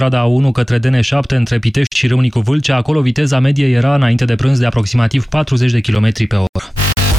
strada 1 către DN7 între Pitești și Râmnicu Vâlcea. Acolo viteza medie era înainte de prânz de aproximativ 40 de km pe oră.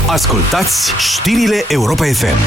Ascultați știrile Europa FM.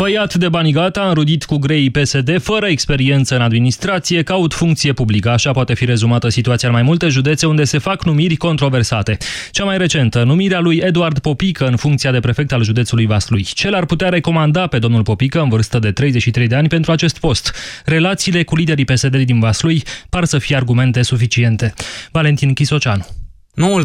Băiat de bani gata, înrudit cu grei PSD, fără experiență în administrație, caut funcție publică. Așa poate fi rezumată situația în mai multe județe unde se fac numiri controversate. Cea mai recentă, numirea lui Eduard Popică în funcția de prefect al județului Vaslui. Ce l-ar putea recomanda pe domnul Popică, în vârstă de 33 de ani, pentru acest post? Relațiile cu liderii PSD din Vaslui par să fie argumente suficiente. Valentin Chisoceanu. Noul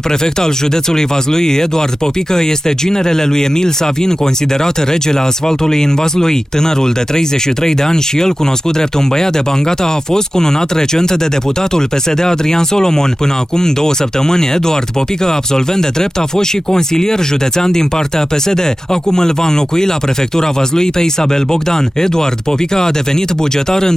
prefect al județului Vaslui, Eduard Popică, este ginerele lui Emil Savin, considerat regele asfaltului în Vaslui. Tânărul de 33 de ani și el, cunoscut drept un băiat de bangata, a fost cununat recent de deputatul PSD Adrian Solomon. Până acum două săptămâni, Eduard Popică, absolvent de drept, a fost și consilier județean din partea PSD. Acum îl va înlocui la prefectura Vaslui pe Isabel Bogdan. Eduard Popică a devenit bugetar în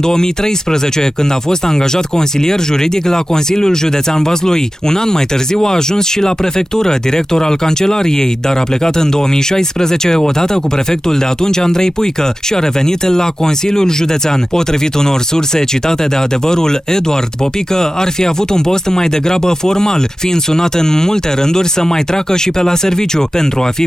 2013, când a fost angajat consilier juridic la Consiliul Județean Vaslui. Un an mai târziu a ajuns și la prefectură, director al cancelariei, dar a plecat în 2016 odată cu prefectul de atunci Andrei Puică și a revenit la Consiliul Județean. Potrivit unor surse citate de adevărul, Eduard Popică ar fi avut un post mai degrabă formal, fiind sunat în multe rânduri să mai treacă și pe la serviciu, pentru a fi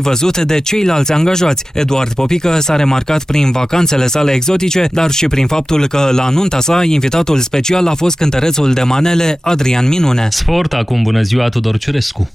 văzut de ceilalți angajați. Eduard Popică s-a remarcat prin vacanțele sale exotice, dar și prin faptul că la nunta sa, invitatul special a fost cântărețul de manele Adrian Minune. Sport acum, bună ziua, Tudor Ciurescu.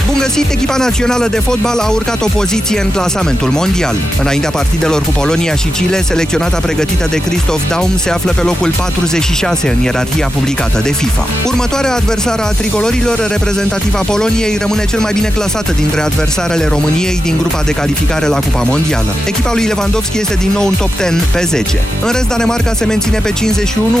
Bun găsit, echipa națională de fotbal a urcat o poziție în clasamentul mondial. Înaintea partidelor cu Polonia și Chile, selecționata pregătită de Christoph Daum se află pe locul 46 în ierarhia publicată de FIFA. Următoarea adversară a tricolorilor, reprezentativa Poloniei, rămâne cel mai bine clasată dintre adversarele României din grupa de calificare la Cupa Mondială. Echipa lui Lewandowski este din nou în top 10 pe 10. În rest, Danemarca se menține pe 51,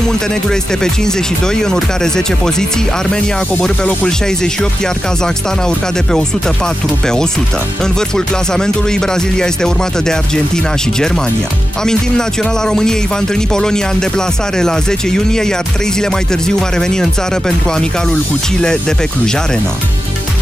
Muntenegru este pe 52, în urcare 10 poziții, Armenia a coborât pe locul 68, iar Kazakhstan a urcat de pe 104 pe 100. În vârful clasamentului, Brazilia este urmată de Argentina și Germania. Amintim, Naționala României va întâlni Polonia în deplasare la 10 iunie, iar trei zile mai târziu va reveni în țară pentru amicalul cu Chile de pe Cluj Arena.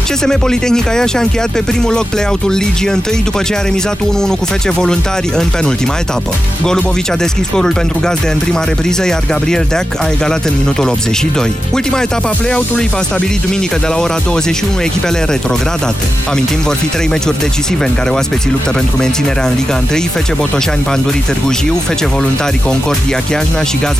CSM Politehnica Iași a încheiat pe primul loc play-out-ul ligii întâi după ce a remizat 1-1 cu Fece Voluntari în penultima etapă. Golubovici a deschis scorul pentru gazde în prima repriză, iar Gabriel Deac a egalat în minutul 82. Ultima etapă a play-out-ului va stabili duminică de la ora 21 echipele retrogradate. Amintim, vor fi trei meciuri decisive în care oaspeții luptă pentru menținerea în Liga 1, Fece Botoșani Panduri Târgu Jiu, Fece Voluntari Concordia Chiajna și Gaz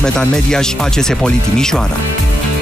Metan Mediaș ACS Politimișoara.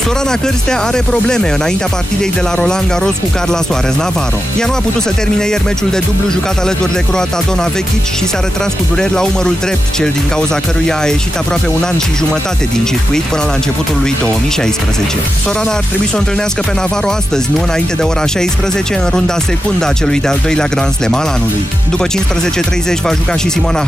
Sorana Cârstea are probleme înaintea partidei de la Roland Garros cu Carla Soares Navarro. Ea nu a putut să termine ieri meciul de dublu jucat alături de croata Dona Vechic și s-a retras cu dureri la umărul drept, cel din cauza căruia a ieșit aproape un an și jumătate din circuit până la începutul lui 2016. Sorana ar trebui să o întâlnească pe Navarro astăzi, nu înainte de ora 16, în runda secundă a celui de-al doilea Grand Slam al anului. După 15.30 va juca și Simona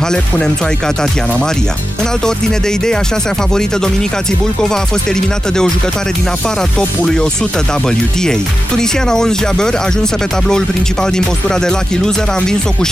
Halep cu nemțoaica Tatiana Maria. În altă ordine de idei, a șasea favorită Dominica Țibulcova a fost eliminată de o jucătoare din afara topului 100 WTA. Tunisiana Ons Jabeur, ajunsă pe tabloul principal din postura de lucky loser, a învins-o cu 6-4-6-3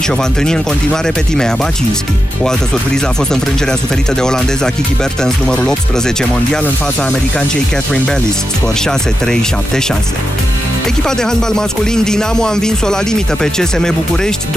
și o va întâlni în continuare pe Timea Bacinski. O altă surpriză a fost înfrângerea suferită de olandeza Kiki Bertens, numărul 18 mondial, în fața americancei Catherine Bellis, scor 6-3-7-6. Echipa de handbal masculin Dinamo a învins-o la limită pe CSM București 24-23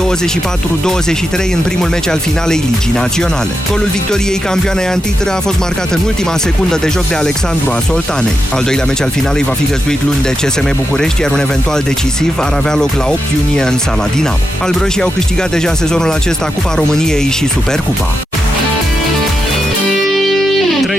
în primul meci al finalei Ligii Naționale. Golul victoriei campioanei antitră a fost marcat în ultima secundă de joc de Alexandru Asoltanei. Al doilea meci al finalei va fi găzduit luni de CSM București, iar un eventual decisiv ar avea loc la 8 iunie în sala Dinamo. Albroșii au câștigat deja sezonul acesta Cupa României și Supercupa.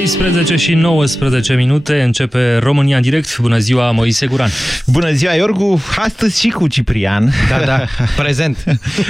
13 și 19 minute începe România în direct. Bună ziua, Moise Guran. Bună ziua, Iorgu. Astăzi și cu Ciprian. Da, da, prezent.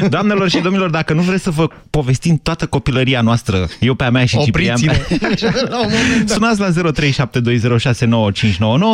Doamnelor și domnilor, dacă nu vreți să vă povestim toată copilăria noastră, eu pe a mea și Ciprian, sunați la 0372069599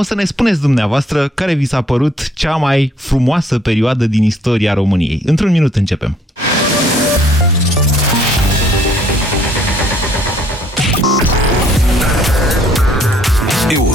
să ne spuneți dumneavoastră care vi s-a părut cea mai frumoasă perioadă din istoria României. Într-un minut începem.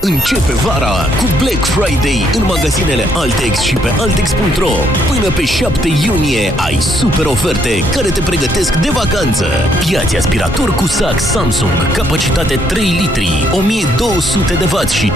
Începe vara cu Black Friday în magazinele Altex și pe Altex.ro. Până pe 7 iunie ai super oferte care te pregătesc de vacanță. Iați aspirator cu sac Samsung, capacitate 3 litri, 1200 de W și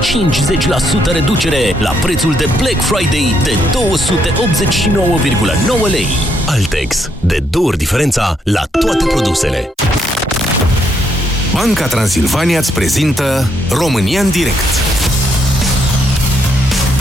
50% reducere la prețul de Black Friday de 289,9 lei. Altex. De două ori diferența la toate produsele. Banca Transilvania îți prezintă România în direct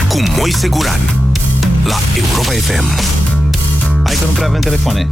cu Moise Guran la Europa FM. Hai că nu prea avem telefoane.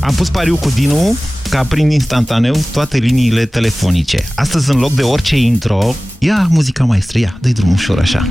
Am pus pariu cu Dinu ca prin instantaneu toate liniile telefonice. Astăzi, în loc de orice intro, ia muzica maestră, ia, dă-i drumul ușor așa.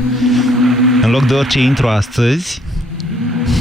În loc de orice intro astăzi,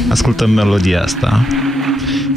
ascultăm melodia asta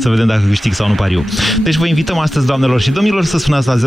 să vedem dacă câștig sau nu pariu. Deci vă invităm astăzi, doamnelor și domnilor, să sunați la 0372069599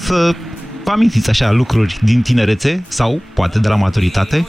să vă amintiți așa lucruri din tinerețe sau poate de la maturitate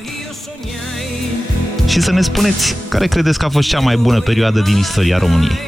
și să ne spuneți care credeți că a fost cea mai bună perioadă din istoria României.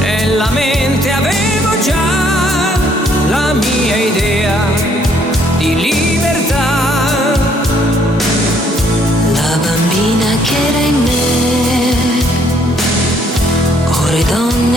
Nella mente avevo già la mia idea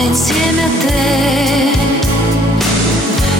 insieme a te,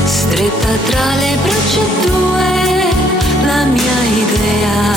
stretta tra le braccia tue, la mia idea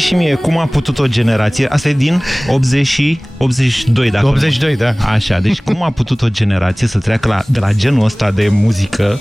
tanto amore. Zi și mie, cum a putut o generație, asta e din 80 și 82, dacă 82, da. Așa, deci cum a putut o generație să treacă la, de la genul ăsta de muzică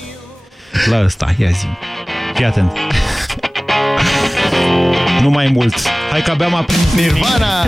la ăsta? Ia zi. Fii atent. Nu mai mult. Hai că abia m-a prins Nirvana!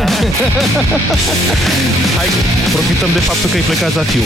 Hai, profităm de faptul că ai plecat la fiu.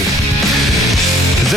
0372069599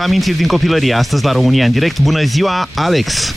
Amintiri din copilărie, astăzi la România în direct. Bună ziua, Alex!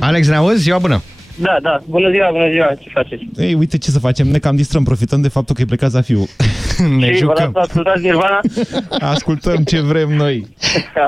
Alex, ne auzi? Ziua bună! Da, da. Bună ziua, bună ziua. Ce faceți? Ei, uite ce să facem, ne cam distrăm, profităm de faptul că ai plecat la fiu. ne și vă las să ascultați Nirvana? Ascultăm ce vrem noi.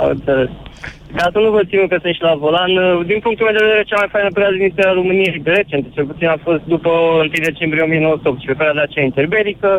Am înțeles. Ca să nu vă țin că sunt și la volan, din punctul meu de vedere, cea mai faină perioadă din istoria României de recent, cel puțin a fost după 1 decembrie 1918, perioada aceea interbelică.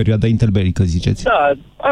Perioada interbelică, ziceți? Da,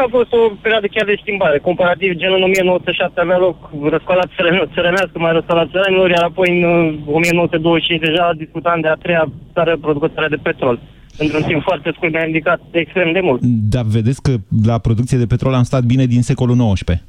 a fost o perioadă chiar de schimbare. Comparativ, gen în 1907 avea loc răscoala țărănească, mai răscoala țăranilor, iar apoi în 1925 deja discutam de a treia țară producătoare de petrol. Într-un timp foarte scurt ne-am indicat extrem de mult. Dar vedeți că la producție de petrol am stat bine din secolul XIX.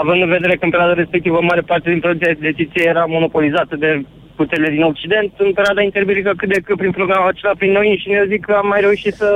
Având în vedere că în perioada respectivă mare parte din producția de țiței era monopolizată de puterile din Occident, în perioada interbelică cât de cât prin programul acela, prin noi înșine, eu zic că am mai reușit să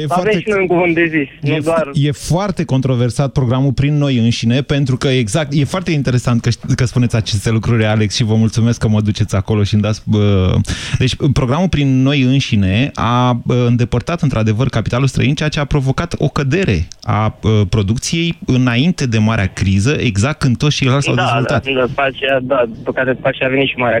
e avem foarte- și noi un cuvânt de zis, E, nu doar... e foarte controversat programul prin noi înșine, pentru că exact, e foarte interesant că, ști- că spuneți aceste lucruri, Alex, și vă mulțumesc că mă duceți acolo și îmi dați... Bă... Deci, programul prin noi înșine a bă, îndepărtat, într-adevăr, capitalul străin, ceea ce a provocat o cădere a bă, producției înainte de marea criză, exact când toți ceilalți s-au da, dezvoltat. da, după aceea, da, după care după aceea a venit și marea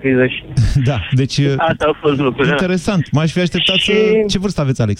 criză și Da, deci... asta au fost lucrurile. Interesant. M-aș fi așteptat să... Ce vârstă aveți, Alex?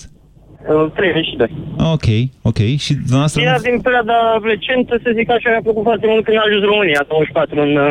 Uh, 32. Ok, ok. Și dumneavoastră... Era din perioada recentă, să zic așa, mi-a plăcut foarte mult când a ajuns România, 24 în... uh,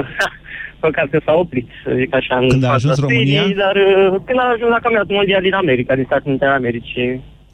Păcat că s-a oprit, să zic așa, în Când a fața ajuns România? serii, Dar uh, când a ajuns la campionatul mondial din America, din Statele Unite ale Americii,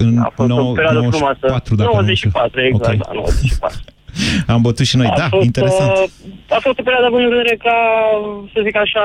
În a fost o nou- perioadă 94, frumoasă. dacă nu 94, știu. exact, Ok. da, 94. Am bătut și noi. A Da, fost, interesant. uh, A fost o perioadă având în vedere ca, să zic așa,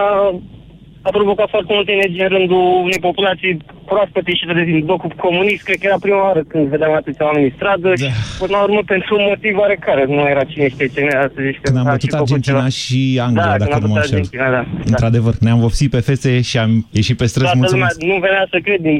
a provocat foarte multă energie în rândul unei populații proaspăt ieșite de din blocul comunist. Cred că era prima oară când vedeam atâția oameni în stradă Da. și, până la urmă, pentru un motiv oarecare. Nu era cine știe ce era să zici că... Când am a bătut și făcut Argentina ceva. și Anglia, Da, când dacă am nu mă bătut înșel. Argentina, da. Într-adevăr, ne-am vopsit pe fețe și am ieșit pe străzi. Toată lumea Mulțumesc. nu venea să cred din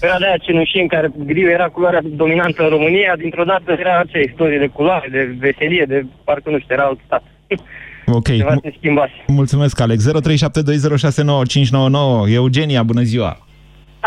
perioada aia cenușie în care griu era culoarea dominantă în România, dintr-o dată era acea istorie de culoare, de veselie, de parcă nu știu, era alt stat. Ok. Ceva se schimbase. Mulțumesc, Alex. 0372069599. Eugenia, bună ziua.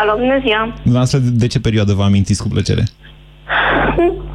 Alo, bună ziua! Dumneavoastră, de ce perioadă vă amintiți cu plăcere?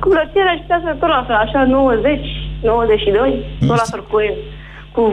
Cu plăcere aș putea să tot la fel, așa 90, 92, tot la fel cu, cu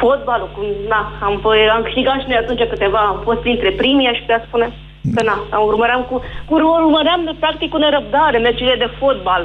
fotbalul, cu, na, am, păi, am câștigat și noi atunci câteva, am fost printre primii, aș putea spune. Că na, am urmăream cu, cu urmăream de, practic cu nerăbdare meciurile de fotbal,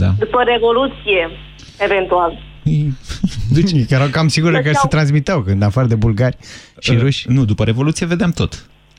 Da. după Revoluție, eventual. Deci, că erau cam sigure că se transmiteau, când afară de bulgari și ruși. Nu, după Revoluție vedeam tot.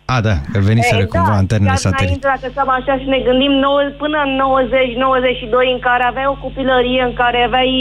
A, da, că veniseră Exact, cumva antennele chiar satelit. înainte, dacă stăm așa și ne gândim, nouă, până în 90-92, în care aveai o copilărie, în care aveai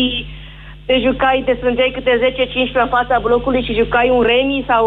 te jucai, te strângeai câte 10-15 în fața blocului și jucai un remi sau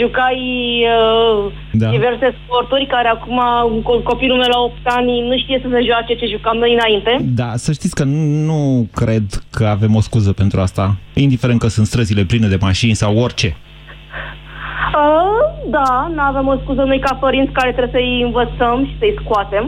jucai uh, Da. diverse sporturi care acum un co- copilul meu la 8 ani nu știe să se joace ce jucam noi înainte. Da, să știți că nu cred că avem o scuză pentru asta, indiferent că sunt străzile pline de mașini sau orice. Uh, da, nu avem o scuză noi ca părinți care trebuie să-i învățăm și să-i scoatem.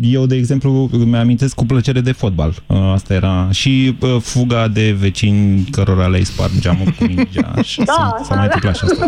Eu, de exemplu, îmi amintesc cu plăcere de fotbal. Uh, Asta era. Și uh, fuga de vecini cărora le-ai spart geamul cu mingea. Și Da, s-a- S-a da, mai da. întâmplat și asta.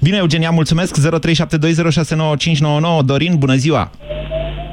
Bine, Eugenia, mulțumesc. 0372069599. Dorin, bună ziua!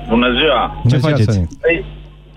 Bună ziua! Ce faceți? Păi,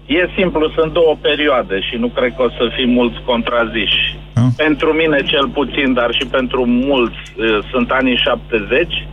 e simplu, sunt două perioade și nu cred că o să fie mulți contraziși. Pentru mine cel puțin, dar și pentru mulți, eh, sunt anii 70.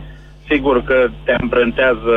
Sigur că te amprentează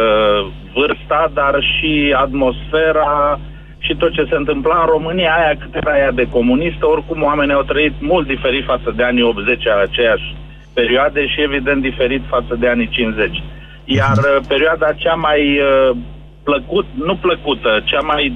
vârsta, dar și atmosfera și tot ce se întâmpla în România, aia cât era aia de comunistă, oricum oamenii au trăit mult diferit față de anii 80, aceeași perioade și evident diferit față de anii 50. Iar uh, perioada cea mai uh, plăcut, nu plăcută, cea mai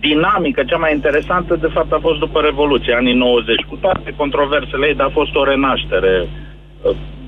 dinamică, cea mai interesantă, de fapt, a fost după Revoluție, anii 90, cu toate controversele ei, dar a fost o renaștere, uh,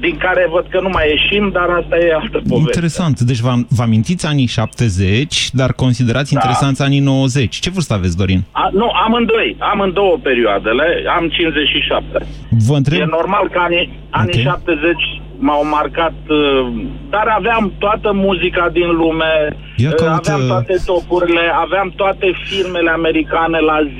din care văd că nu mai ieșim, dar asta e altă poveste. Interesant. Deci vă, vă amintiți anii 70, dar considerați Da. interesanți anii 90. Ce vârstă aveți, Dorin? A, nu, amândoi, amândouă perioadele, am 57. Vă întreb... E normal că anii, anii Ok. 70 m-au marcat, uh, dar aveam toată muzica din lume, Ia uh, caută- aveam toate topurile, aveam toate filmele americane la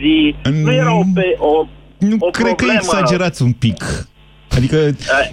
zi. Nu era o, pe, o, Nu, o cred că problemă. exagerați un pic. Adică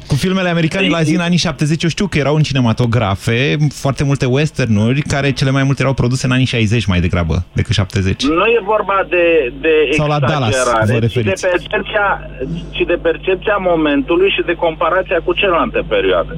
cu filmele americane la zi în anii 70 eu știu că erau în cinematografe foarte multe westernuri care cele mai multe erau produse în anii 60 mai degrabă decât 70. Nu e vorba de, de Sau la Dallas, exagerare, vă ci de, referiți. percepția, ci de percepția momentului și de comparația cu celelalte perioade.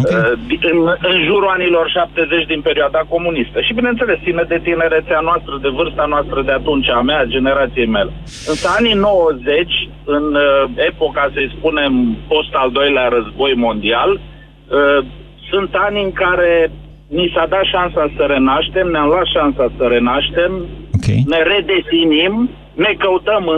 Okay. În, în jurul anilor 70 din perioada comunistă. Și bineînțeles, ține de tinerețea noastră, de vârsta noastră de atunci, a mea, a generației mele. Însă anii 90, în uh, epoca, să-i spunem, post al doilea război mondial, uh, sunt ani în care ni s-a dat șansa să renaștem, ne-am luat șansa să renaștem, okay. ne redefinim, ne căutăm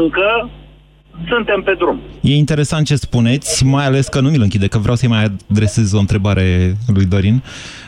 încă, suntem pe drum. E interesant ce spuneți, mai ales că nu mi-l închide, că vreau să-i mai adresez o întrebare lui Dorin,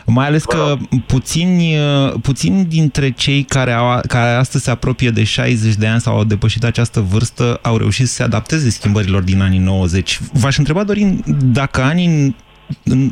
mai ales că puțini, puțini dintre cei care, au, care astăzi se apropie de 60 de ani sau au depășit această vârstă au reușit să se adapteze schimbărilor din anii 90. V-aș întreba, Dorin, dacă anii,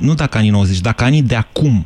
nu dacă anii 90, dacă anii de acum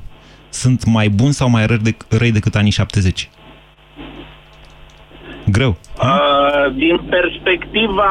sunt mai buni sau mai răi, de, răi decât anii 70? Greu. Uh, din perspectiva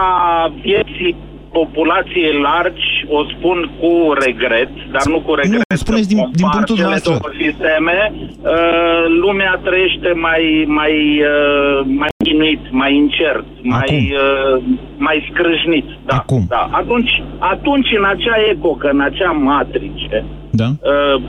vieții populației largi, o spun cu regret, dar nu cu regret. Nu, spuneți din, din punctul cele nostru. două sisteme, uh, lumea trăiește mai, mai, uh, mai chinuit, mai incert, mai, uh, mai scrâșnit. Da, Acum. Da. Atunci, atunci, în acea epocă, în acea matrice, Da? uh,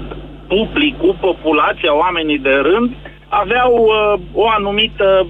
publicul, populația, oamenii de rând, aveau uh, o anumită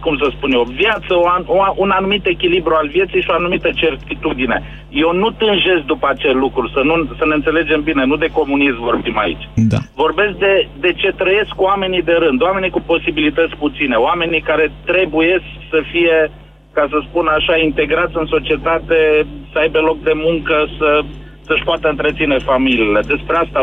cum să spun eu, viață, o, an- o, un anumit echilibru al vieții și o anumită certitudine. Eu nu tânjesc după acel lucru, să, nu, să ne înțelegem bine, nu de comunism vorbim aici. Da. Vorbesc de, de ce trăiesc oamenii de rând, oamenii cu posibilități puține, oamenii care trebuie să fie, ca să spun așa, integrați în societate, să aibă loc de muncă, să, să-și poată întreține familiile. Despre asta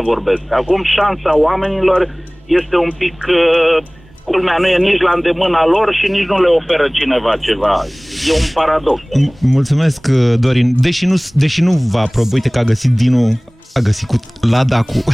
vorbesc. Acum șansa oamenilor este un pic... Uh, culmea nu e nici la îndemâna lor și nici nu le oferă cineva ceva. E un paradox. M- Mulțumesc, uh, Dorin. Deși nu, deși nu vă aprobă, uite că a găsit Dinu, a găsit cu Lada cu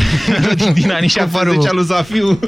din, din anii 70 al lui Zafiu.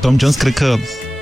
Tom Jones, cred că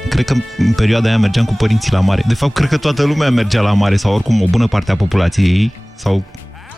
cred că în perioada aia mergeam cu părinții la mare. De fapt, cred că toată lumea mergea la mare sau oricum o bună parte a populației ei sau,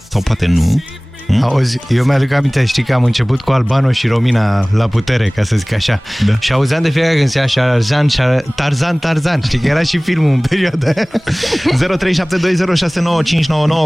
sau poate nu. Hmm? Auzi, eu mi-aduc aminte, știi că am început cu Albano și Romina la putere, ca să zic așa. Da. Și auzeam de fiecare când se ia Tarzan, Tarzan, Tarzan. Știi că era și filmul în perioada aia.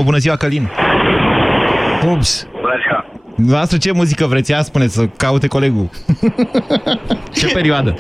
0372069599. Bună ziua, Călin! Ups! Bună ziua! Dumneavoastră ce muzică vreți? Ia spuneți să caute colegul. ce perioadă?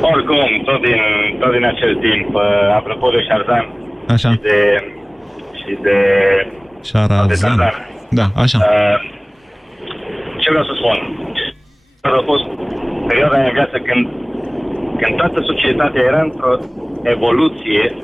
Oricum, tot din, tot din acel timp, uh, apropo de Șarzan Așa. și de, și de, de Șarazan. Tarzan, Da, așa. uh, ce vreau să spun? A fost perioada în viață când, când toată societatea era într-o evoluție,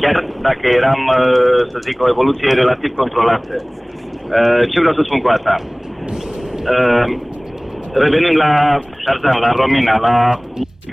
chiar dacă eram, uh, să zic, o evoluție relativ controlată. Uh, Ce vreau să spun cu asta? Uh, Revenim la Șarzan, la Romina, la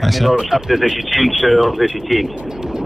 anilor 75-85.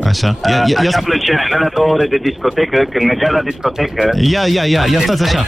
Așa. Ia, ia, ia, Așa plăcere, în alea două ore de discotecă, când mergea la discotecă... ia, ia, ia, ia stați așa.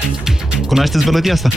Cunoașteți melodia asta?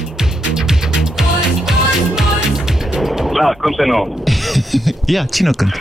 Da, cum să nu? Ia, cine o cânt?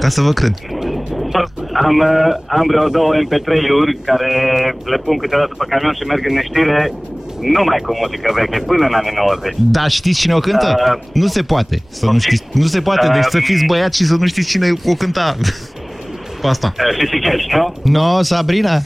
Ca să vă cred. Am, uh, am vreo două MP3-uri care le pun câteodată pe camion și merg în neștire numai cu muzică veche, până în anii 90. Da, știți cine o cântă? Uh, nu se poate. Să nu, știți, nu se poate, Uh, deci să fiți băiat și să nu știți cine o cânta. Pe asta. Fisicheș, nu? No, Sabrina.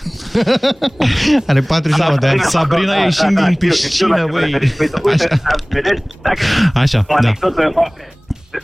Are 49 de ani. Sabrina ieșind din piscină, băi. Uite, vedeți, dacă Așa, o da. anecdotă foarte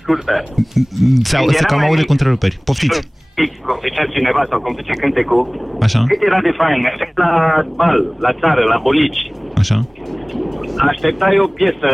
scurtă. Se, Când se eram cam mai aude mic, cu întreruperi. Poftiți. Cum zicea cineva sau cum zice cântecul, Așa, cât era de fain, mergeai la bal, la țară, la bolici, așa. Așteptai o piesă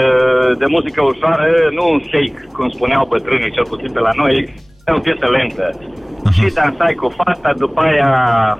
de muzică ușoară, nu un shake, cum spuneau bătrânii, cel puțin pe la noi, o piesă lentă. Aha. Și dansai cu fata, după aia,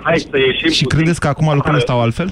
hai să ieșim Și puțin. credeți că acum lucrurile stau altfel?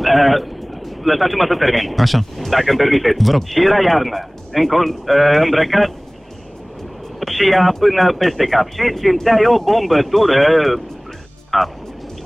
Uh, lăsați-mă să termin, Așa. dacă îmi permiteți. Vă rog. Și era iarnă, încon, uh, îmbrăcat și ea până peste cap. Și simțeai o bombătură a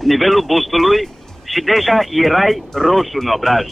nivelul bustului și deja erai roșu în obraj.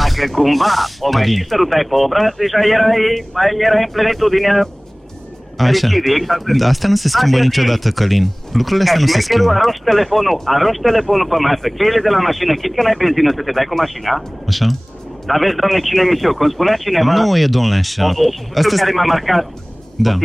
Dacă cumva o mai și sărutai pe obraz, deja erai, mai erai în plenitudinea Așa. fericirii, exact. Da, Asta nu se schimbă Așa niciodată, Călin. Lucrurile astea nu se Șmecherul, schimbă. aroși telefonul, aroși telefonul pe masă, cheile de la mașină, chit că n-ai benzină să te dai cu mașina, Așa? dar vezi, doamne, cine emisiune, cum spunea cineva, Nu e, domnule, așa. Asta Asta care m-a marcat. Da.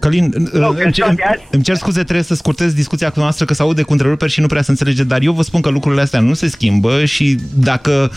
Călin, Nu, îmi, că cer, toate azi- îmi cer scuze, trebuie să scurtez discuția cu noastră, că se aude cu întreruperi și nu prea se înțelege, dar eu vă spun că lucrurile astea nu se schimbă și dacă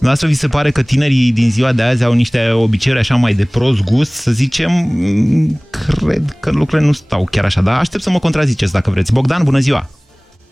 Noastră vi se pare că tinerii din ziua de azi au niște obiceiuri așa mai de prost gust, să zicem, mm, cred că lucrurile nu stau chiar așa, dar aștept să mă contraziceți dacă vreți. Bogdan, bună ziua!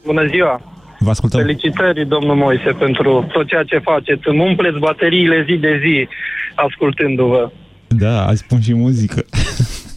Bună ziua! Vă ascultăm. Felicitări, domnul Moise, pentru tot ceea ce faceți. Îmi umpleți bateriile zi de zi ascultându-vă. Da, azi spun și muzică.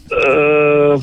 Uh,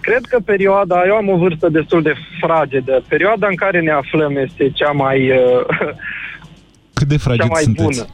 cred că perioada, eu am o vârstă destul de fragedă, perioada în care ne aflăm este cea mai, uh, Cât de cea fraged mai sunteți? bună.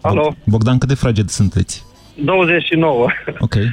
Alo? Bogdan, cât de fraged sunteți? 29, Ok. uh,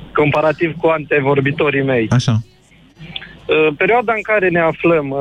comparativ cu antevorbitorii mei. Așa. Uh, Perioada în care ne aflăm, uh,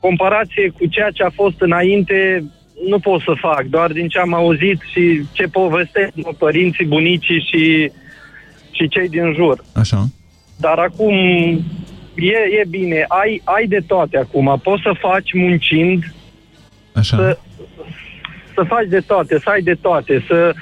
comparație cu ceea ce a fost înainte, nu pot să fac, doar din ce am auzit și ce povestesc mă, părinții, bunicii și, și cei din jur. Așa. Dar acum e, e bine, ai, ai de toate acum, poți să faci muncind, Așa. Să, să faci de toate, să ai de toate, să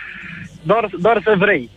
doar, doar să vrei.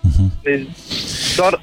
Mhm. Deci, doar,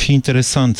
Și interesant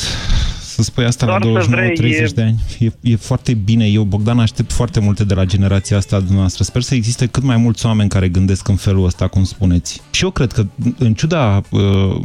să spui asta Doar la să 29-30 vrei, de ani. E, e foarte bine. Eu, Bogdan, aștept foarte multe de la generația asta a dumneavoastră. Sper să existe cât mai mulți oameni care gândesc în felul ăsta, cum spuneți. Și eu cred că, în ciuda, uh,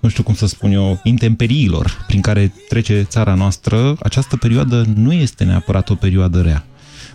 nu știu cum să spun eu, intemperiilor prin care trece țara noastră, această perioadă nu este neapărat o perioadă rea.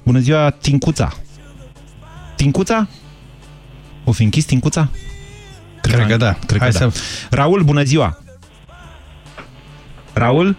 Bună ziua, Tincuța! Tincuța? O fi închis Tincuța? Cred că da. Cred Hai că da. să- Raul, bună ziua! Raul?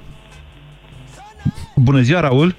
Bună ziua, Raul!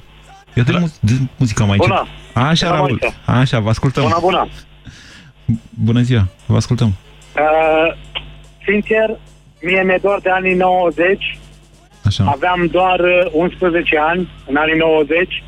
Eu dă mu- dă muzica mai Bună! încet. Așa, Bună, Raul. Moise. Așa, vă ascultăm. Bună, bună! Bună ziua, vă ascultăm. Uh, sincer, mie mi-e dor de anii 90. Așa. Aveam doar uh, 11 ani în anii 90.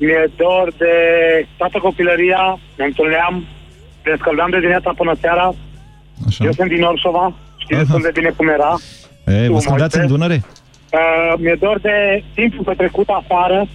Mi-e dor de toată copilăria, ne întâlneam, ne scăldam de dimineața până seara. Așa. Eu sunt din Orșova, știți destul de bine cum era. E, Tu, vă scăldați Moise? în Dunăre? Uh, mi-e dor de timpul petrecut afară.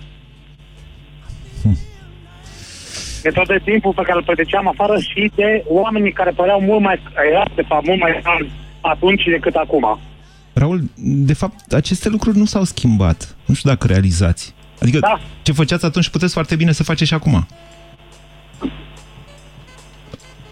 Mi-e dor de timpul pe care îl petreceam afară și de oamenii care păreau mult mai, era, de fapt, mult mai calmi atunci decât acum. Raul, de fapt, aceste lucruri nu s-au schimbat. Nu știu dacă realizați. Adică, Da. ce făceați atunci puteți foarte bine să faceți și acum.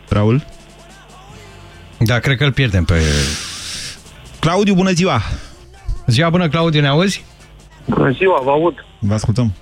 Raul? Da, cred că îl pierdem pe... Claudiu, bună ziua! Ziua bună, Claudiu, ne auzi? Bună ziua, vă aud. Vă ascultăm.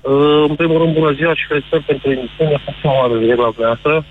Uh, în primul rând, bună ziua și felicitări pentru emisiune. A fost prima oară de la dumneavoastră.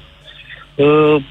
Uh,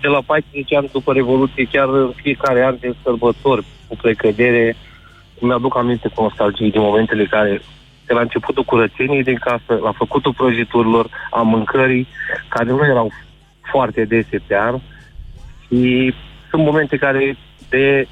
de la 14 ani după Revoluție, chiar în fiecare an de sărbători, cu precădere, îmi aduc aminte cu nostalgie de momentele care de la începutul curățeniei din casă, la făcutul prăjiturilor, a mâncării, care nu erau foarte dese pe an. Și sunt momente care de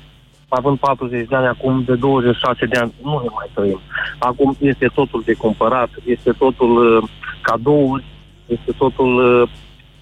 având 40 de ani, acum de 26 de ani, nu ne mai trăim. Acum este totul de cumpărat, este totul uh, cadouri, este totul, uh,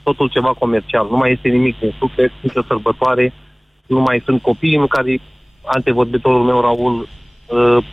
totul ceva comercial. Nu mai este nimic din suflet, nicio sărbătoare, nu mai sunt copiii în care antevorbitorul meu, Raul, uh,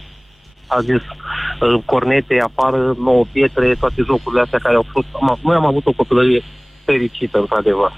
a zis uh, cornete afară, nouă pietre, toate jocurile astea care au fost. Am, noi am avut o copilărie fericită, într-adevăr.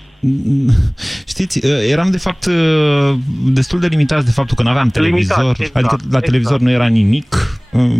Știți, uh, eram de fapt uh, destul de limitați de faptul că nu aveam Limitați, televizor, exact, adică la exact. televizor nu era nimic. Um,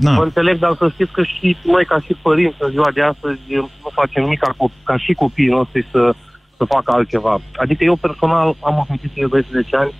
Mă Na, înțeleg, dar să știți că și noi, ca și părinți, în ziua de astăzi, nu facem nimic ca, co- ca și copiii noștri să, să facă altceva. Adică eu personal am o fetiță de 10 ani,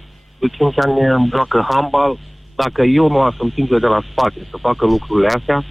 de 5 ani îmi joacă handbal. Dacă eu nu aș împinge de la spate să facă lucrurile astea,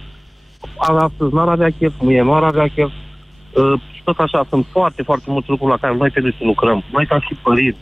astăzi n-ar avea chef, mâine nu ar avea chef. Uh, și tot așa, sunt foarte, foarte multe lucruri la care noi trebuie să lucrăm. Noi, ca și părinți,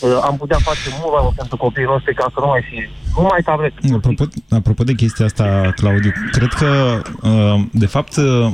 uh, am putea face mult mai mult pentru copiii noștri ca să nu mai fie, nu mai tablet. apropo, apropo de chestia asta, Claudiu, cred că, uh, de fapt, uh,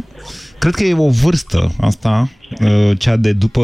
cred că e o vârstă asta, uh, cea de după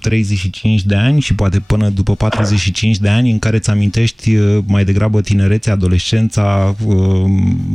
35 de ani și poate până după 45 de ani, în care îți amintești uh, mai degrabă tinerețea, adolescența, uh,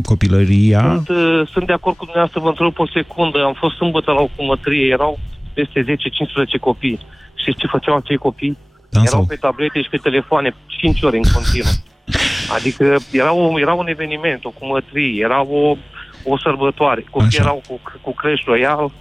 copilăria. Sunt, uh, sunt de acord cu dumneavoastră, vă întrerup o secundă. Am fost sâmbătă la o cumătrie, erau peste 10-15 copii. Și ce făceau acei copii? Dansau. Erau pe tablete și pe telefoane 5 ore în continuu. Adică era, o, era un eveniment, o cumătrie, era o, o sărbătoare. Copiii Așa. erau cu, cu Clash Royale,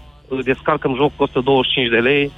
descarcăm joc costă 25 de lei.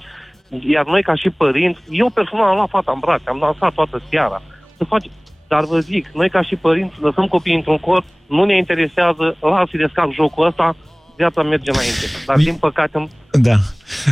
Iar noi, ca și părinți, eu personal am luat fata în brațe, am dansat toată seara. Să faci... Dar vă zic, noi ca și părinți lăsăm copiii într-un cor, nu ne interesează, lasă-i descarc jocul ăsta, viața merge înainte. Dar, din păcate, Da.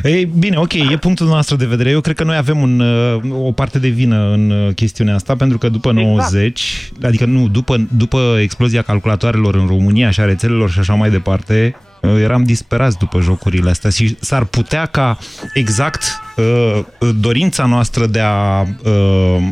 Ei, bine, ok, e punctul nostru de vedere. Eu cred că noi avem un, uh, o parte de vină în uh, chestiunea asta, pentru că după Exact. 90, adică nu, după, după explozia calculatoarelor în România și a rețelelor și așa mai departe, eram disperați după jocurile astea și s-ar putea ca exact uh, dorința noastră de a uh,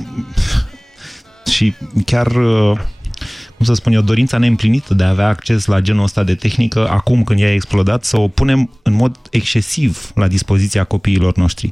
și chiar uh, cum să spun eu, dorința neîmplinită de a avea acces la genul ăsta de tehnică, acum când ea a explodat, să o punem în mod excesiv la dispoziția copiilor noștri. 0372069599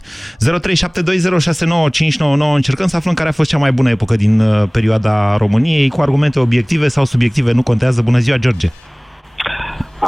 încercăm să aflăm care a fost cea mai bună epocă din uh, perioada României, cu argumente obiective sau subiective, nu contează. Bună ziua, George!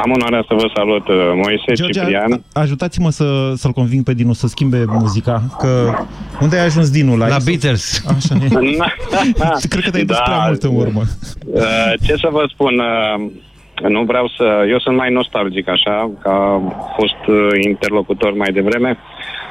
Am onoarea să vă salut, uh, Moise George, Ciprian. ajutați-mă să, să-l conving pe Dinu să schimbe muzica, că unde ai ajuns Dinu? La, La Beatles. Așa, ne... Cred că te-ai dus Da. prea mult în urmă. Uh, Ce să vă spun, uh, nu vreau să... Eu sunt mai nostalgic, așa, că am fost uh, interlocutor mai devreme.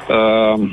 Uh,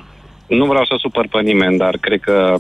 Nu vreau să supăr pe nimeni, dar cred că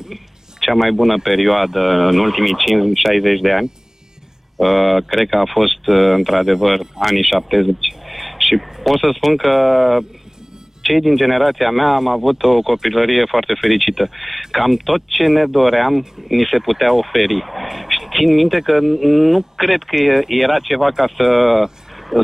cea mai bună perioadă în ultimii 5-60 de ani Uh, cred că a fost uh, într-adevăr anii 70 și pot să spun că cei din generația mea am avut o copilărie foarte fericită. Cam tot ce ne doream ni se putea oferi. Și țin minte că nu cred că e- era ceva ca să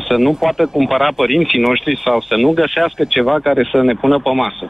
să nu poată cumpăra părinții noștri sau să nu găsească ceva care să ne pună pe masă.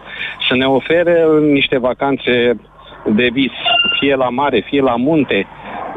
Să ne ofere niște vacanțe de vis, fie la mare, fie la munte.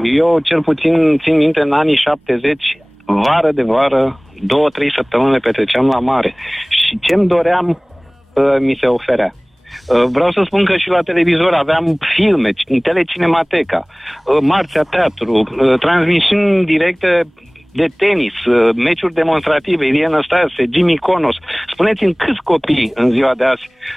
Eu cel puțin țin minte în anii 70, vară de vară, două, trei săptămâni le petreceam la mare. Și ce-mi doream, uh, mi se oferea. Uh, Vreau să spun că și la televizor aveam filme, în telecinemateca, uh, Marțea Teatru, uh, transmisiuni directe de tenis, uh, meciuri demonstrative, Ilie Năstase, Jimmy Conos. Spuneți-mi câți copii în ziua de azi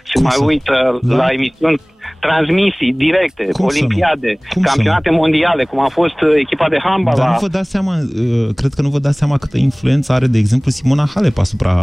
se mai uită la emisiuni transmisii directe, Cum să nu? olimpiade, Cum să campionate mondiale, cum a fost uh, echipa de handbal. Dar la- nu vă dați seama, uh, cred că nu vă dați seama câtă influență are, de exemplu, Simona Halep asupra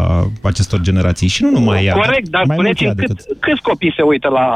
acestor generații. Și nu numai ea. Corect, dar mai mult spuneți-mi ea cât, decât... câți copii se uită la,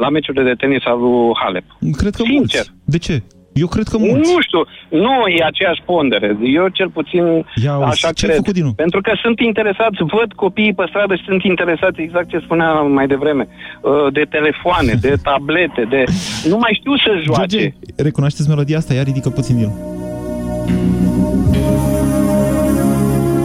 la meciurile de tenis al lui Halep? Cred că Sincer. mulți. De ce? Eu cred că mulți. Nu știu, nu e aceeași pondere. Eu cel puțin Ia uzi, așa ce ai cred. făcut, Dinu? Pentru că sunt interesați, văd copiii pe stradă și sunt interesați exact ce spuneam mai devreme. uh, De telefoane, de tablete, de... Nu mai știu să joace. George, recunoașteți melodia asta? Ia ridică puțin din.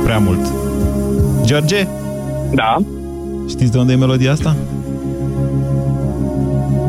Prea mult. George? Da. Știți de unde e melodia asta?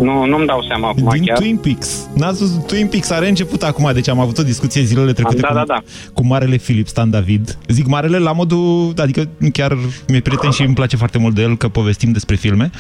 Nu, nu-mi dau seama acum Din chiar. Twin Peaks. N-ați văzut Twin Peaks? Are început acum, deci am avut o discuție zilele trecute Da, cu, da, da. cu Marele Philip Stan David. Zic Marele la modul, adică chiar mi-e prieten și îmi place foarte mult de el că povestim despre filme.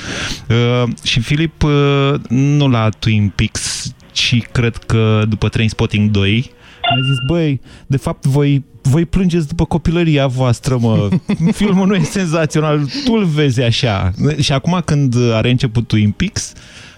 Uh, și Philip, uh, nu la Twin Peaks, ci cred că după Trainspotting 2, a zis, băi, de fapt voi voi plângeți după copilăria voastră, mă. Filmul nu e senzațional, tu-l vezi așa. Și acum când are început Twin Peaks,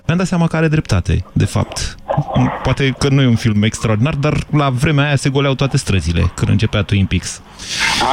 mi-am dat seama că are dreptate, de fapt. Poate că nu e un film extraordinar, dar la vremea aia se goleau toate străzile când începea Twin Peaks.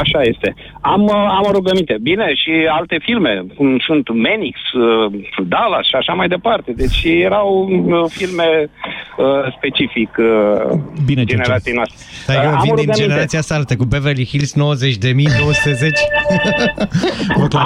Așa este. Am, uh, am o rugăminte. Bine, și alte filme, cum sunt Menix, uh, Dallas și așa mai departe. Deci erau uh, filme uh, specific uh, Bine, generației noastre. Dar Uh, eu am vin o din rugăminte. generația asta altă, cu Beverly Hills 90.210.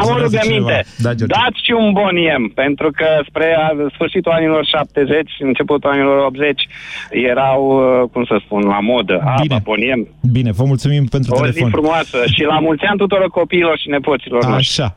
Am o rugăminte. Da, George. Dați și un boniem, pentru că spre a- sfârșitul anilor 70, începutul anilor 80, erau, uh, cum să spun, la modă. Apa, boniem. Bine, vă mulțumim pentru O zi telefon. frumoasă și la mulți ani tuturor copiilor și nepoților noștri. Așa,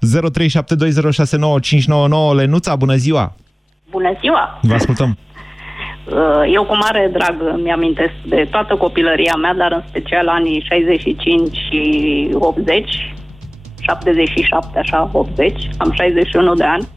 0372069599 Lenuța, bună ziua! Bună ziua! Vă ascultăm. Uh, Eu cu mare drag mi-amintesc de toată copilăria mea, dar în special anii 65 și 80, 77, așa, 80, am 61 de ani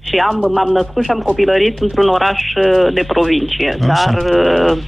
și am, m-am născut și am copilărit într-un oraș uh, de provincie, Așa. dar uh,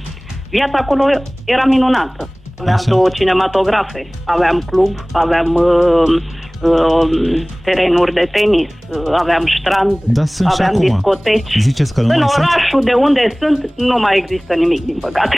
viața acolo era minunată. Aveam Așa. două cinematografe, aveam club, aveam uh, uh, terenuri de tenis, uh, aveam strand, Da, sunt și aveam acum. discoteci. Ziceți că nu În mai sunt? orașul de unde sunt, nu mai există nimic, din păcate.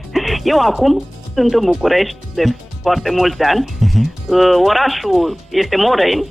Eu acum sunt în București de foarte mulți ani. Mhm. Uh, orașul este Moreni,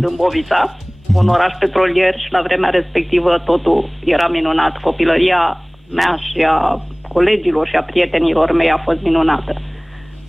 Dâmbovița, un oraș petrolier și la vremea respectivă totul era minunat. Copilăria mea și a colegilor și a prietenilor mei a fost minunată.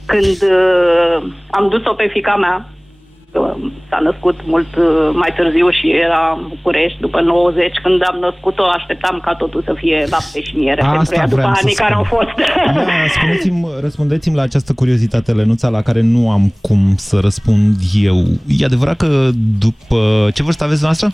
Când uh, am dus-o pe fica mea uh, s-a născut mult uh, mai târziu și era în București după 90. Când am născut-o, așteptam ca totul să fie lapte și miere Asta pentru ea după vreau să anii care spun. au fost. Da, spuneți-mi, răspundeți-mi la această curiozitate, Lenuța, la care nu am cum să răspund eu. E adevărat că după... Ce vârstă aveți noastră?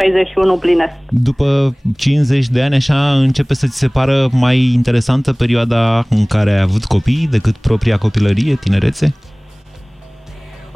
61 plinesc. După 50 de ani, așa, începe să ți se pară mai interesantă perioada în care ai avut copii decât propria copilărie, tinerețe?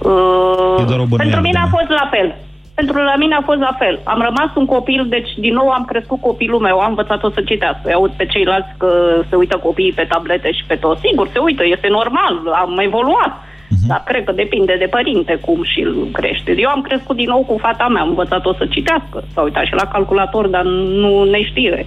Uh, E doar o bănuială pentru mine de-a a mea. fost la fel. Pentru la mine a fost la fel. Am rămas un copil, deci din nou am crescut copilul meu, am învățat-o să citească. Îi aud pe ceilalți că se uită copiii pe tablete și pe tot. Sigur, se uită, este normal, am evoluat. Mhm. Dar cred că depinde de părinte cum și îl crește. Eu am crescut din nou cu fata mea, am învățat-o să citească. S-a uitat și la calculator, dar nu ne știe.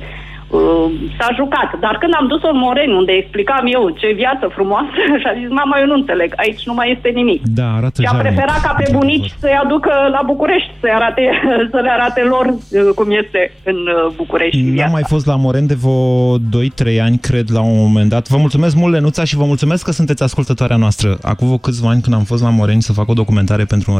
Uh, s-a jucat. Dar când am dus-o în Moreni, unde explicam eu ce viață frumoasă, și a zis, mama, eu nu înțeleg, aici nu mai este nimic. Da, arată Și am jalnic. preferat ca pe bunici să-i aducă la București, să, arate, să le arate lor uh, cum este în uh, București N-am viața. mai fost la Moren de vreo 2-3 ani, cred, la un moment dat. Vă mulțumesc mult, Lenuța, și vă mulțumesc că sunteți ascultătoarea noastră. Acum vreo câțiva ani, când am fost la Moreni să fac o documentare pentru un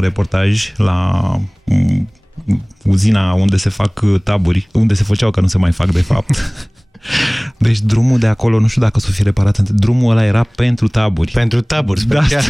reportaj la mm, uzina unde se fac uh, taburi, unde se făceau, că nu se mai fac, de fapt. Deci drumul de acolo, nu știu dacă o să fie reparat, drumul ăla era pentru taburi. Pentru taburi, Da, special.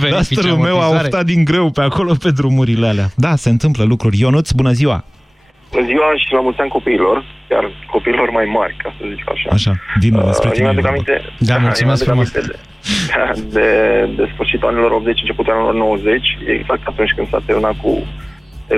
Dastorul meu a oftat din greu pe acolo, pe drumurile alea. Da, se întâmplă lucruri. Ionuț, bună ziua! Bună ziua și la mulți ani copiilor, iar copiilor mai mari, ca să zic așa. Așa, din nou, despre Uh, tine eu e mi-aduc vorba. aminte, Da, eu mulțumesc mi-aduc frumos. aminte de, de, de sfârșitul anilor 80, începutul anilor 90, exact atunci când s-a terminat cu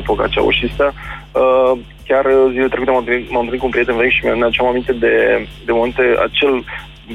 epoca ceaușistă. Uh, chiar zilele trecute m-am întâlnit, m-am întâlnit cu un prieten vechi și mi-am aduceam aminte de, de momente, acel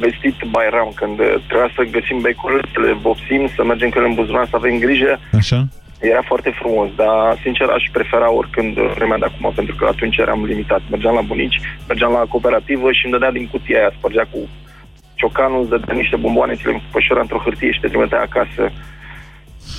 vestit Bayram, când uh, trebuia să găsim becurile, să le vopsim, să mergem cu ele în buzunar, să avem grijă. Așa? Era foarte frumos, dar sincer aș prefera oricând vremea de acum, pentru că atunci eram limitat. Mergeam la bunici, mergeam la cooperativă și îmi dădea din cutia aia, spărgea cu ciocanul, îți dădea niște bomboane, ți le pășura într-o hârtie și te trimitea acasă.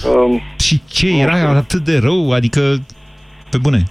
Um, Și ce, era atât de rău? Adică, pe bune,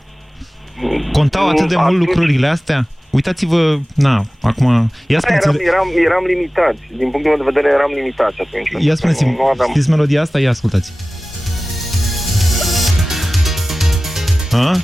contau nu, atât de mult atunci- lucrurile astea? Uitați-vă, na, acum... Ia Da, eram, spuneți eram, eram limitați. Din punctul meu de vedere eram limitați atunci. pentru Ia că spuneți-mi, nu, nu aveam... știți melodia asta? Ia ascultați. A?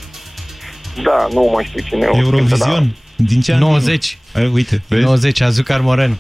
Da, nu mai știu cine o Eurovision? Din ce an? 90. Ai, uite, vezi? 90, Azucar Moren.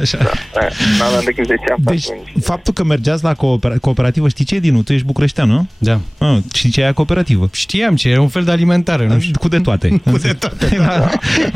Așa. Da, n-aveam decât 10 ani Deci, atunci. faptul că mergeați la coopera- cooperativă, știi ce e, Dinu? Tu ești bucureștean, nu? Da. Ah, știi ce e aia cooperativă? Știam ce, era un fel de alimentară, nu știu. Cu de toate. Cu de toate. la,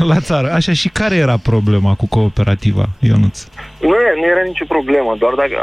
la țară. Așa, și care era problema cu cooperativa, Ionuț? Nu, e- nu era nicio problemă, doar dacă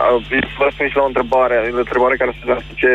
vreau să la o întrebare, o întrebare care să vreau ce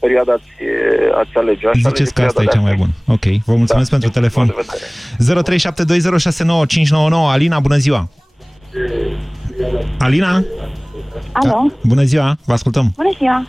perioada ați, ați alege. Aș alege Ziceți că asta e perioada cea mai de bună. Ok, vă mulțumesc Da, pentru din telefon. punctul de vedere. 0372069599 Alina, bună ziua! Alina? Alo, Bună ziua, vă ascultăm. bună ziua!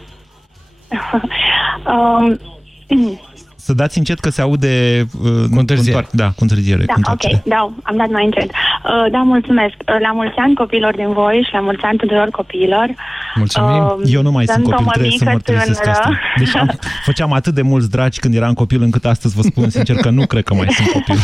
um, Să dați încet că se aude... Uh, cu întârziere. Da, cu întârziere. da, cu ok, întoarcere. da, am dat mai încet. Uh, da, mulțumesc. Uh, la mulți ani copiilor din voi și la mulți ani tuturor copiilor. Mulțumim. Um, Eu nu mai sunt sunt o copil, trebuie să mămică mărturisesc tânără. asta. Deci am, făceam atât de mulți dragi când eram copil, încât astăzi vă spun sincer că nu cred că mai sunt copil.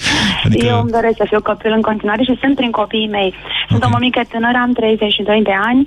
Adică... Eu îmi doresc să fiu copil în continuare și sunt prin copiii mei. Sunt okay. o mămică tânără, am 32 de ani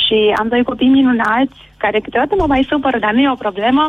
și am doi copii minunați care câteodată mă mai supără, dar nu e o problemă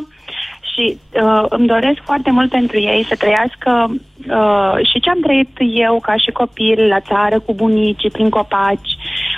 și uh, îmi doresc foarte mult pentru ei să trăiască uh, și ce am trăit eu ca și copil la țară cu bunicii, prin copaci,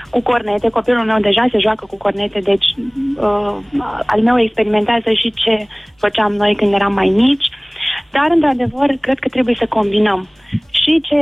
cu cornete. Copilul meu deja se joacă cu cornete, deci uh, al meu experimentează și ce făceam noi când eram mai mici. Dar, într-adevăr, cred că trebuie să combinăm și ce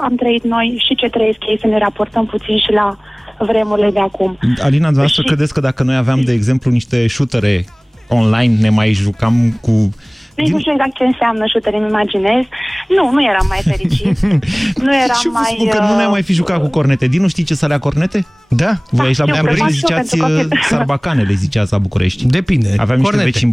am trăit noi și ce trăiesc ei, să ne raportăm puțin și la vremurile de acum. Alina, dumneavoastră Și- credeți că dacă noi aveam, de exemplu, niște șutere online, ne mai jucam cu... Nici nu știu exact ce înseamnă shooter, îmi imaginez. Nu, nu eram mai fericit. nu eram Și vă mai... spun că nu ne-am mai fi uh, jucat cu cornete. Dinu, știi ce să alea cornete? Da. Voi aici la știu, București că le fac și eu ziceați pentru uh, copii. sarbacane, le ziceați la București. Depinde. Aveam niște Cornete. vecini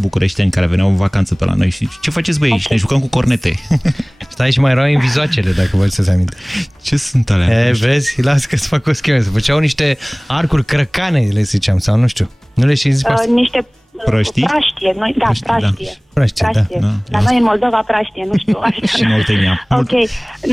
bucureșteni care veneau în vacanță pe la noi și ce faceți voi aici? Ne jucăm cu cornete. Stai și mai erau invizoacele, dacă vă să-ți aminte. Ce sunt alea? E, vezi? Las că-ți fac o schemă. Se făceau niște arcuri crăcane, le ziceam, sau nu știu. Nu le știți zici Uh, niște Prăștii? Praștie, noi, da, Prăștii, da. praștie. Praștie, da, praștie. da. La noi în Moldova praștie, nu știu. Așa. Și în Oltenia. Ok,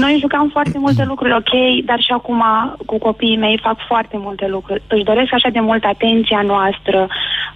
noi jucam foarte multe lucruri, ok, dar și acum cu copiii mei fac foarte multe lucruri. Își doresc așa de mult atenția noastră,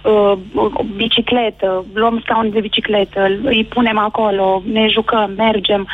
uh, o bicicletă, luăm scaun de bicicletă, îi punem acolo, ne jucăm, mergem.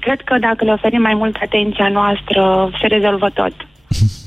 Cred că dacă le oferim mai mult atenția noastră, se rezolvă tot.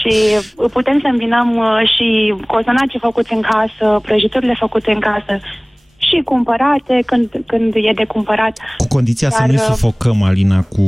și putem să îmbinăm uh, și cozonacii făcuți în casă, prăjiturile făcute în casă și cumpărate când, când e de cumpărat. Cu condiția Dar, să nu uh, sufocăm, Alina, cu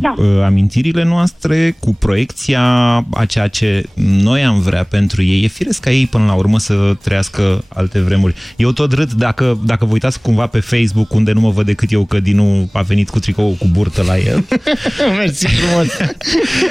Da. uh, amintirile noastre, cu proiecția a ceea ce noi am vrea pentru ei. E firesc ca ei până la urmă să trăiască alte vremuri. Eu tot râd dacă, dacă vă uitați cumva pe Facebook, unde nu mă văd decât eu că Dinu a venit cu tricou cu burtă la el. Mersi frumos!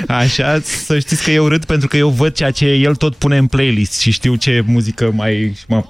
Așa, să știți că eu râd pentru că eu văd ceea ce el tot pune în playlist și știu ce muzică mai... Mă,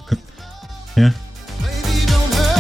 Ia?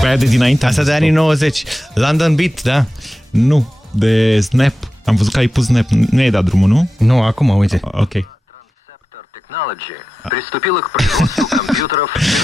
Pe aia de dinainte? Asta de anii 90. London Beat, da? Nu, de Snap. Am văzut că ai pus Snap. Nu ai dat drumul, nu? Nu, acum, uite. A, ok.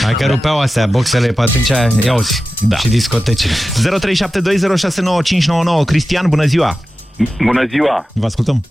Hai că rupeau astea, boxele, pe atunci, ia uzi, da. și discoteci. 0372069599, Cristian, bună ziua! Bună ziua! Vă ascultăm!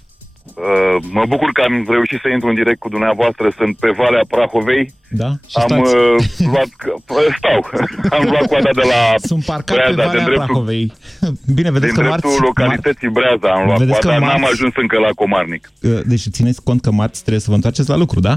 Uh, mă bucur că am reușit să intru în direct cu dumneavoastră. Sunt pe Valea Prahovei. Da? Și am stați. uh, luat... uh, Stau. am luat coada de la Sunt parcat pe Breaza, Valea din dreptul, Prahovei. Bine, vedeți din că dreptul marți... localității Breaza am luat Vedeți că coada. N-am marți- ajuns încă la Comarnic. Uh, Deci țineți cont că marți trebuie să vă întoarceți la lucru, da?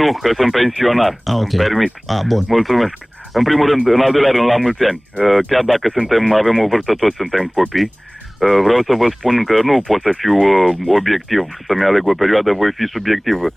Nu, că sunt pensionar. Ah, ok. Îmi permit. Ah, bun. Mulțumesc. În primul rând, în al doilea rând, la mulți ani. Uh, Chiar dacă suntem, avem o vârstă, toți suntem copii. Uh, Vreau să vă spun că nu pot să fiu uh, obiectiv, să-mi aleg o perioadă, voi fi subiectiv. Uh,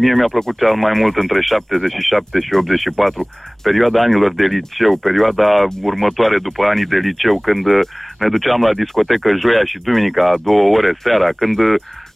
Mie mi-a plăcut cel mai mult între 77 și 84, perioada anilor de liceu, perioada următoare după anii de liceu, când uh, ne duceam la discotecă joia și duminica, două ore seara, când uh,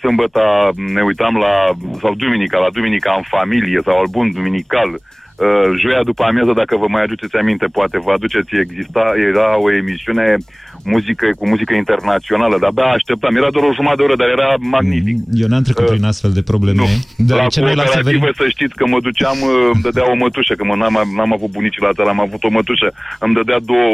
sâmbătă ne uitam la, sau duminica, la duminica în familie sau album duminical. Uh, joia după amiază, dacă vă mai aduceți aminte, poate vă aduceți, exista, era o emisiune muzică cu muzică internațională, dar abia așteptam. Era doar o jumătate de oră, dar era magnific. Eu n-am trecut prin astfel de probleme. La Deoarece noi la Severin... cooperativă să știți că mă duceam, uh, îmi dădea o mătușă, că mă, n-am, n-am avut bunici la țară, am avut o mătușă, îmi dădea două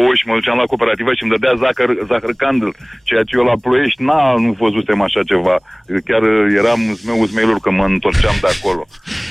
ouă și mă duceam la cooperativă și îmi dădea zahăr, zahăr candl, ceea ce eu la ploiești n nu văzusem așa ceva. Chiar uh, eram zmeu zmeilor că mă întorceam de acolo.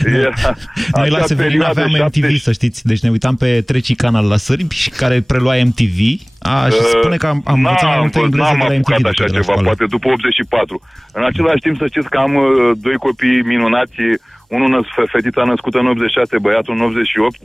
Era Noi la acea Severin perioadă, aveam șapte- MTV, să știți. Deci ne uitam pe Treci Canal la sârbi și care prelua MTV. A, și Uh, spune că am, am învățat mai n-am multe fost- engleză n-am de la MTV apucat decât așa de la ceva, școală. poate după 84. În același timp să știți că am uh, doi copii minunați, unul năs, fe- fetița născută în 86, băiatul în 88,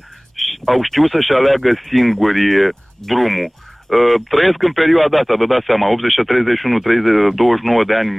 și au știut să-și aleagă singuri uh, drumul. Uh, trăiesc în perioada asta, vă dați seama, 80, 31, 30, 29 de ani,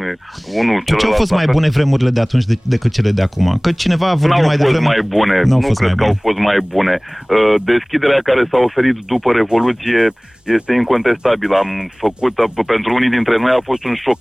unul Ce celălalt. au fost la mai fel. bune vremurile de atunci de, decât cele de acum? Că cineva a vorbit N-au mai fost devreme... mai bune, N-au nu fost cred mai că au bune. fost mai bune. Uh, Deschiderea care s-a oferit după Revoluție este incontestabilă. Am făcut, uh, pentru unii dintre noi a fost un șoc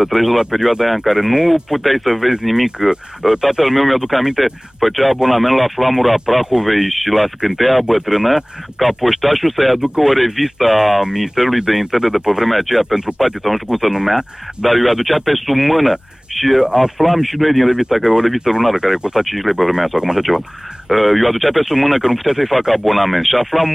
să treci de la perioada aia în care nu puteai să vezi nimic. Uh, Tatăl meu, mi-aduc aminte, făcea abonament la Flamura Prahovei și la Scânteia Bătrână ca poștașul să-i aducă o revistă a Ministerului de Interne de pe vremea aceea pentru pati sau nu știu cum se numea, dar eu aducea pe sub mână și aflam și noi din revista, că e o revistă lunară care costa 5 lei pe vremea aia sau cam așa ceva. Uh, Eu aducea pe sub mână că nu putea să-i facă abonament și aflam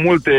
multe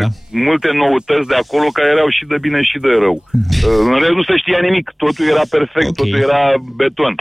da. multe noutăți de acolo care erau și de bine și de rău. Uh, În rest nu se știa nimic, totul era perfect, okay. totul era beton.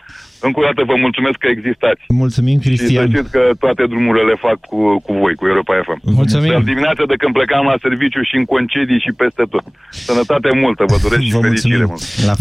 Încă o dată vă mulțumesc că existați. Mulțumim, Și să Cristian. știți că toate drumurile le fac cu, cu voi, cu Europa FM. Mulțumim. Dar dimineața de când plecam la serviciu și în concedii și peste tot. Sănătate multă, vă doresc și Vă fericire mulțumim. mult. La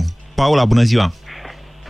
0372069599. Paula, bună ziua!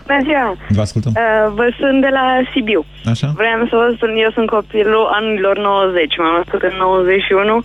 Bună ziua! Vă ascultăm. Uh, vă sunt de la Sibiu. Așa? Vreau să vă spun, eu sunt copilul anilor 90, m-am născut în 91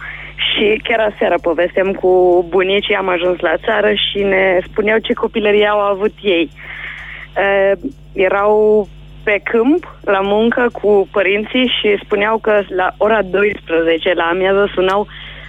și chiar aseară povesteam cu bunicii, am ajuns la țară și ne spuneau ce copilărie au avut ei. Uh, erau pe câmp, la muncă, cu părinții și spuneau că la ora 12, la amiază, sunau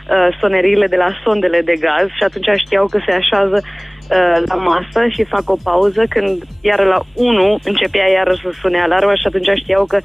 uh, soneriile de la sondele de gaz și atunci știau că se așează uh, la masă și fac o pauză când iar la 1 începea iară să sune alarma și atunci știau că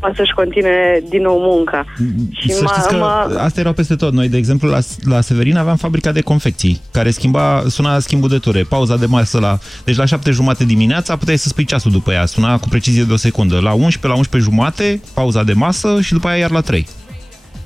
poate să-și continue din nou munca. Și Să știți că mă- astea erau peste tot. Noi, de exemplu, la, la Severin aveam fabrica de confecții, care schimba, suna schimbul de ture, pauza de masă la... Deci la șapte jumate dimineața puteai să spui ceasul după ea, suna cu precizie de o secundă. La 11, la 11 jumate, pauza de masă și după aia iar la 3.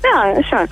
Da, așa.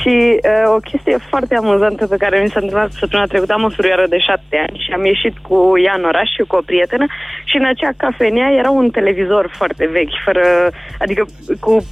Și uh, o chestie foarte amuzantă pe care mi s-a întâmplat săptămâna trecută, am o surioară de șapte ani și am ieșit cu ea în oraș și cu o prietenă și în acea cafenea era un televizor foarte vechi, fără, adică cu 4-5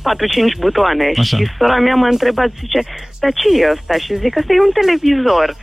butoane. Așa. Și sora mea m-a întrebat, zice, dar ce e ăsta? Și zic, ăsta e un televizor.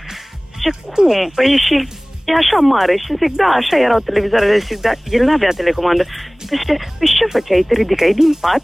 Zice, cum? Păi și e așa mare. Și zic, da, așa erau televizoarele. Zic, da, el n-avea telecomandă. Păi zice, păi ce făceai? Te ridicai din pat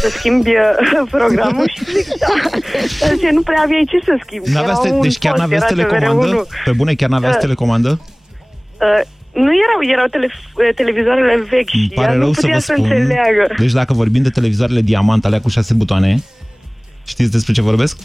să schimbi uh, programul? Și zic, da. Dar zice, nu prea aveai ce să schimbi. N-aveați Era te- un deci chiar post, n-aveți era telecomandă? TVR1. Pe bune, chiar n-aveați Uh, telecomandă? Uh, nu erau, erau tele, televizoarele vechi și Pare ea nu rău să putea vă să spun. înțeleagă. Deci dacă vorbim de televizoarele diamant, alea cu șase butoane, știți despre ce vorbesc?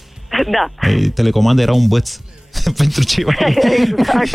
Da. Ei, telecomanda era un băț pentru cei mai... exact.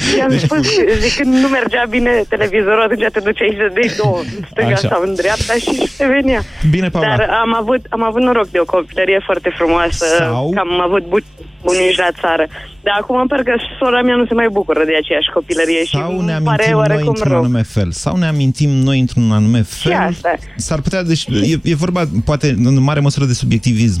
Și am Deci- spus, zic, când nu mergea bine televizorul, atunci te duceai și de două, în stânga Așa. sau în dreapta și te venea. Bine, Paula. Dar am avut, am avut noroc de o copilărie foarte frumoasă, Sau? că am avut bu- bunici la țară. Dar acum parcă sora mea nu se mai bucură de aceeași copilărie și Sau ne îmi pare amintim noi oarecum într-un rău. anume fel. Sau ne amintim noi într-un anume fel. asta. S-ar putea, deci e, e vorba, poate, în mare măsură de subiectivism.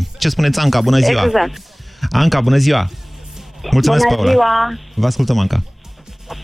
Ce spuneți, Țanca? Bună ziua! Exact. Anca, bună ziua! Mulțumesc, Bună Paula! ziua! Vă ascultăm, Anca.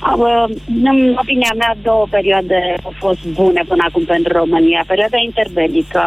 Am, uh, În opinia mea, două perioade au fost bune până acum pentru România. Perioada interbelică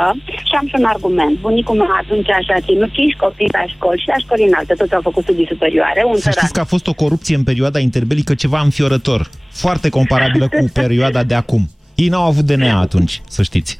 și am și un argument. Bunicul meu atunci așa a ținut cinci copii la școli și la școli înalte. Toți au făcut studii superioare. Un Să săran. știți că a fost o corupție în perioada interbelică ceva înfiorător. Foarte comparabilă cu perioada de acum. Ei n-au avut DNA atunci, să știți.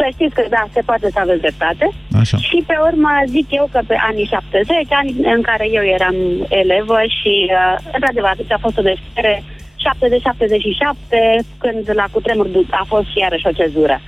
Să știți că da, se poate să aveți dreptate. Așa. Și pe urmă zic eu că pe anii 70, ani în care eu eram elevă și uh, într-adevăr atunci a fost o deschidere 70-77, când la cutremur du- a fost iarăși o cezură.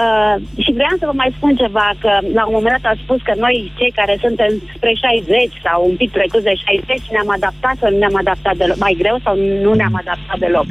Uh, și vreau să vă mai spun ceva, că la un moment dat a spus că noi, cei care suntem spre 60 sau un pic trecut de 60, ne-am adaptat sau nu ne-am adaptat deloc, mai greu sau nu ne-am adaptat deloc.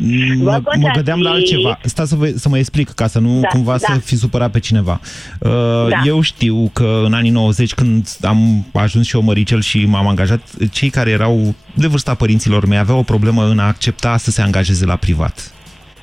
Vă Mă, pot mă da gândeam la fi- altceva. Stați să, vă, să mă explic, ca să nu Da, cumva da. să fi supărat pe cineva. Uh, Da. Eu știu că în anii 90, când am ajuns și eu măricel și m-am angajat, cei care erau de vârsta părinților mei aveau o problemă în a accepta să se angajeze la privat.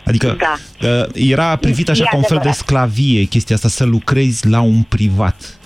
Adică Da. uh, era privit așa E ca un fel de adevărat. sclavie chestia asta, să lucrezi la un privat.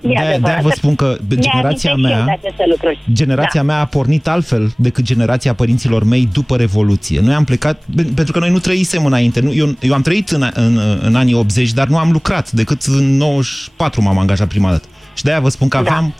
De-aia, de adevărat. vă spun că Ne generația amintesc și eu mea... de aceste lucruri. Generația Da. mea a pornit altfel decât generația părinților mei după Revoluție. Noi am plecat, pentru că noi nu trăisem înainte. Nu, eu, eu am trăit în, în, în anii 80, dar nu am lucrat. Decât în 94 m-am angajat prima dată. Și de-aia vă spun că Da. aveam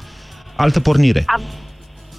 altă pornire. Am-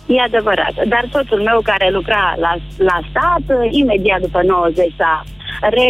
E adevărat. Dar soțul meu care lucra la, la stat, imediat după 90 s-a re,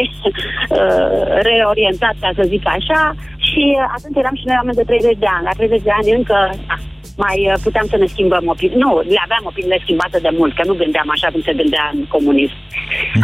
uh, reorientat, ca să zic așa, și atunci eram și noi oameni de 30 de ani. La 30 de ani încă da, mai uh, puteam să ne schimbăm opinii. Nu, le aveam opiniile schimbate de mult, că nu gândeam așa cum se gândea în comunism.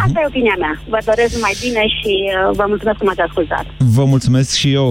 Asta e opinia mea. Vă doresc numai bine și uh, vă mulțumesc că m-ați ascultat. Vă mulțumesc și eu.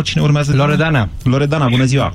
0372069599. Cine urmează? Loredana. Loredana, bună ziua.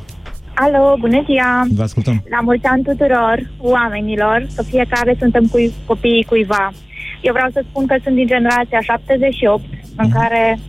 Alo, bună ziua! Vă ascultăm. La mulți ani tuturor oamenilor, că fiecare suntem cu copiii cuiva. Eu vreau să spun că sunt din generația 78, în care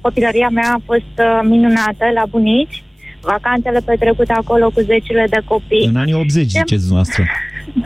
copilăria mea a fost uh, minunată la bunici, vacanțele petrecute acolo cu zecile de copii. În anii 80, ziceți dumneavoastră.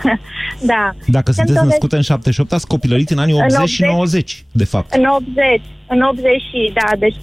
da. Dacă Ce-mi sunteți doresc- născută în 78, ați copilărit în anii În 80 și 80. 90, de fapt. În 80, în 80 și, da, deci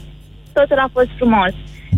totul a fost frumos.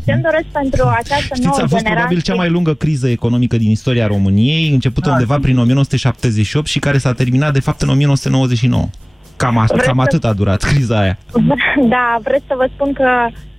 Ce-mi doresc pentru această Știți, nouă a fost generație... probabil cea mai lungă criză economică din istoria României, începută Da. undeva prin 1978 și care s-a terminat, de fapt, în 1999. Cam, a, Vreți cam să- atât a durat criza aia. Da, vreți să vă spun că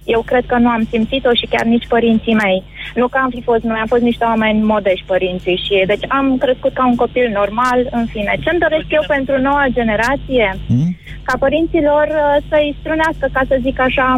eu cred că nu am simțit-o și chiar nici părinții mei. Nu că am fi fost, noi am fost niște oameni modești părinții și deci am crescut ca un copil normal, în fine. Ce-mi doresc eu pentru noua generație? Ca părinților uh, să-i strunească, ca să zic așa,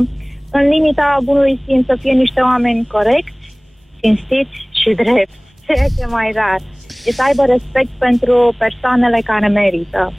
în limita bunului simț să fie niște oameni corecți, cinstiți și drepți, ceea ce mai rar. Și să aibă respect pentru persoanele care merită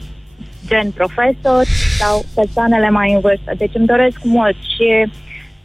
gen profesori sau persoanele mai în vârstă. Deci îmi doresc mult și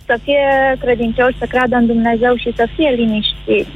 să fie credincioși, să creadă în Dumnezeu și să fie liniștiți.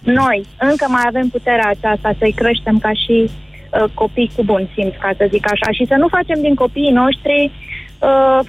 Noi încă mai avem puterea aceasta să-i creștem ca și uh, copii cu bun simț, ca să zic așa, și să nu facem din copiii noștri uh,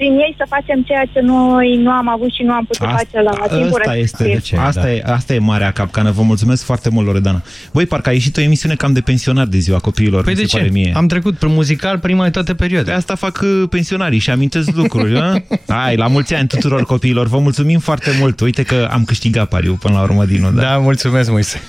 prin ei să facem ceea ce noi nu am avut și nu am putut Asta- face la timpul Asta este, respectiv. asta, da. e, asta e marea capcană. Vă mulțumesc foarte mult, Loredana. Voi, parcă a ieșit o emisiune cam de pensionar de ziua copiilor. Păi mi de se ce? Pare mie. Am trecut prin muzical prima de toate perioadele. De asta fac uh, pensionarii și amintesc lucruri. a? Hai, la mulți ani tuturor copiilor. Vă mulțumim foarte mult. Uite că am câștigat pariu până la urmă, Dinu. Da, da mulțumesc, Moise.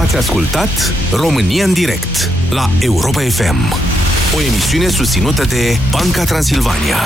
Ați ascultat România în direct la Europa FM. O emisiune susținută de Banca Transilvania.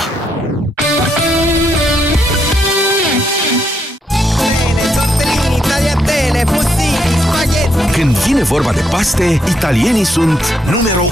Când vine vorba de paste, italienii sunt numero 1.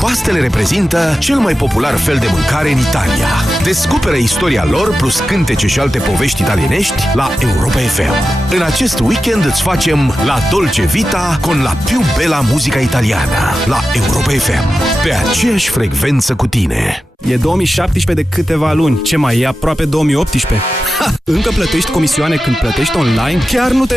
Pastele reprezintă cel mai popular fel de mâncare în Italia. Descoperă istoria lor plus cântece și alte povești italienești la Europa FM. În acest weekend îți facem La Dolce Vita con la più bella musica italiana la Europa FM. Pe aceeași frecvență cu tine. E 2017 de câteva luni. Ce mai e aproape 2018? Ha! Încă plătești comisioane când plătești online? Chiar nu te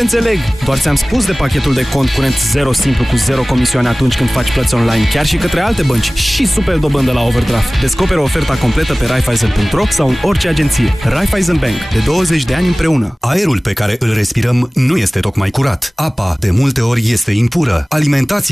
înțeleg! Doar ți-am spus de pachetul de cont curent 0 simplu cu 0 comisioane atunci când faci plăți online, chiar și către alte bănci și super dobândă la overdraft. Descoperă oferta completă pe Raiffeisen.ro sau în orice agenție. Raiffeisen Bank. De 20 de ani împreună. Aerul pe care îl respirăm nu este tocmai curat. Apa, de multe ori, este impură. Alimentația